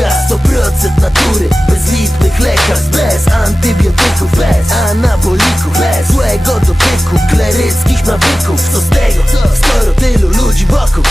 Polska 100% natury, bez lipnych lekarstw Bez antybiotyków, bez anabolików Bez złego dotyku, kleryckich nawyków. Co z tego, skoro tylu ludzi wokół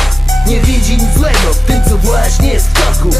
Nie widzi nic złego w tym, co właśnie jest w toku.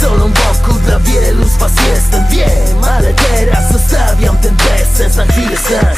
Solą wokół dla wielu z was jestem, wiem Ale teraz zostawiam ten bezsens na chwilę sam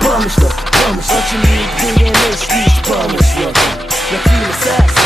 Pomyśl to, pomyśl. O czym nigdy nie myślisz Pomyśl o tym, na chwilę sam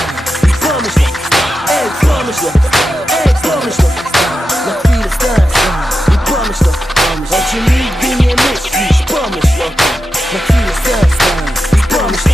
nigdy nie myślisz Pomyśl o tym, na chwilę stań I pomyśl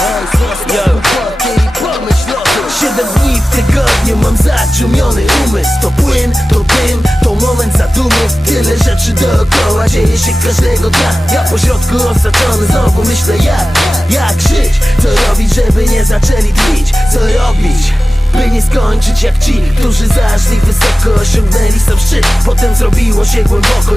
Ej, zostaw głupoty i pomyśl o tym. Siedem dni w tygodniu mam zaczumiony umysł. To płyn, to dym, to moment zadumy. Tyle rzeczy dookoła dzieje się każdego dnia. Ja pośrodku osaczony znowu myślę jak Jak żyć, co robić, żeby nie zaczęli tlić Co robić by nie skończyć jak ci, którzy zaszli wysoko Osiągnęli sam szczyt, potem zrobiło się głęboko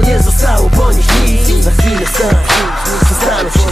Nie zostało po nich nic. Na chwilę stań, zastanów się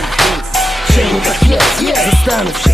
Czemu tak jest? Zastanów się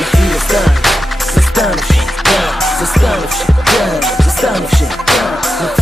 Na chwilę stań Zastanów się tak, Zastanów się tak, Zastanów się tak, Na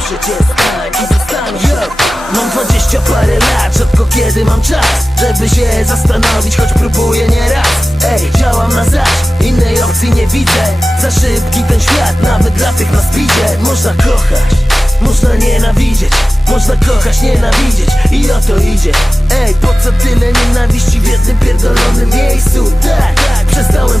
Stań i Mam dwadzieścia parę lat, rzadko kiedy mam czas Żeby się zastanowić, choć próbuję nieraz Ej, działam na zaś, innej opcji nie widzę. Za szybki ten świat, nawet dla tych na speedzie. Można kochać, można nienawidzieć Można kochać, nienawidzieć. I o to idzie. Ej, po co tyle nienawiści w jednym pierdolonym miejscu? Tak, tak, przestałem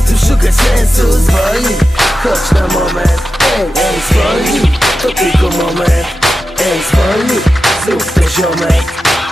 tu szukać sensu. Zwolnij, ziomek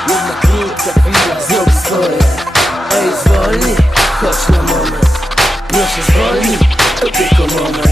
Jedna krótka chwila, zrób swoje. Ej, zwolnij, chodź na moment. Proszę zwolnij, to tylko moment.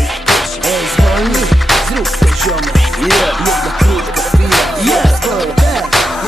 Ej, zwolnij, zrób to ziomek yeah. Jedna krótka chwila, yeah. swoje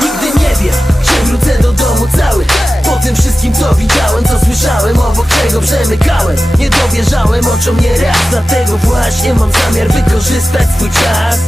Nigdy nie wiem, czy wrócę do domu cały. Po tym wszystkim co widziałem, co słyszałem Obok czego przemykałem. Nie dowierzałem oczom nieraz. Dlatego właśnie mam zamiar wykorzystać swój czas.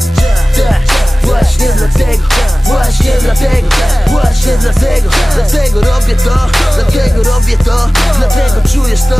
Tak,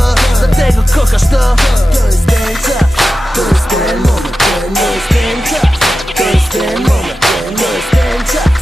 czujesz to Dlatego kochasz to To jest ten czas To jest ten moment ten, To jest ten czas To jest ten moment ten, To jest ten czas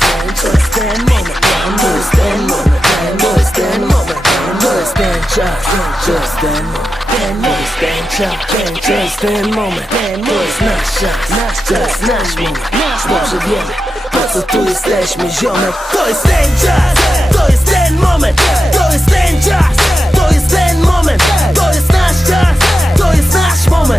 To jest ten moment ten, To jest ten moment ten, To jest ten moment ten, To jest ten czas To jest ten moment ten, To jest ten czas To jest ten moment ten, To jest nasz czas Nasz czas, nasz moment Dobrze wiemy po co tu jesteśmy ziomek To jest ten czas